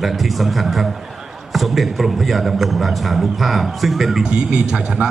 และที่สำคัญครับ สมเด็จกรมพระยาดำรงราชานุภาพ ซึ่งเป็นวิธีมีชัยชนะ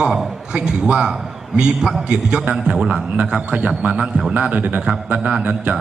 ก็ให้ถือว่ามีพระเกียรติยศนั่งแถวหลังนะครับ ขยับมานั่งแถวหน้าเลยนะครับ ด้านหน้านั้นจะ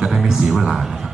จะได้ไม่เสียเวลานะครับ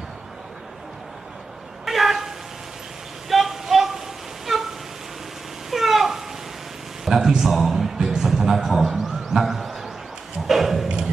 และที่สองเป็นสันทนาของนัก ทุกท่านนะครับไม่ว่า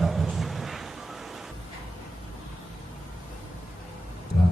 จะเป็นจากต่างหน่วยหรือว่าประ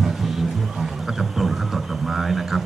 ชาชนโดยทั่วไปก็จะโปรยข้าวตอกดอกไม้นะครับ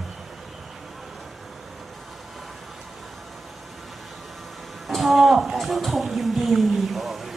ชอบชื่นชมยินดี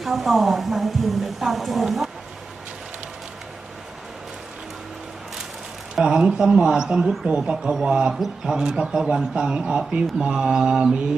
เข้าตอบหมายถึงการเจริญงอก อร หังสัมมาสัมพุทโธปะควา พุทธังปะคะวันตังอาภิมามิ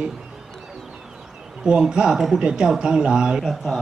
ปวงข้าพระพุทธเจ้าทั้งหลายรัตะ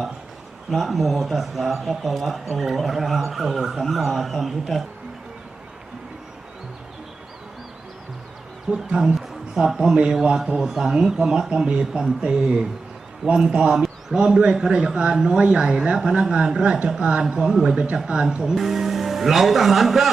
นะโมตัสสะภะคะวะโตอะรหะโตสัมมาสัมพุทธพุทธังสัพพเมวาโทสังขมัตเมปันเต วันทามิพร้อมด้วยข้าราชการน้อยใหญ่และพนักงานราชการของหน่วยบัญชาการสงเหล่าทหารกล้า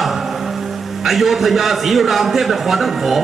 อโยธยาศรีรามเทพนครทั้งของ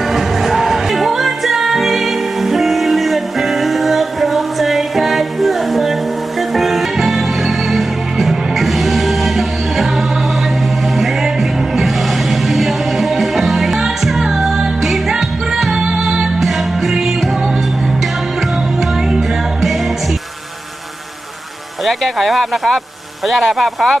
ญาตแก้ไขภาพนะครับขออนุญาตถ่ายภาพครับ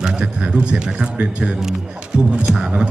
หลังจากถ่ายรูปเสร็จนะครับ เรียนเชิญผู้บัญชาและวัฒ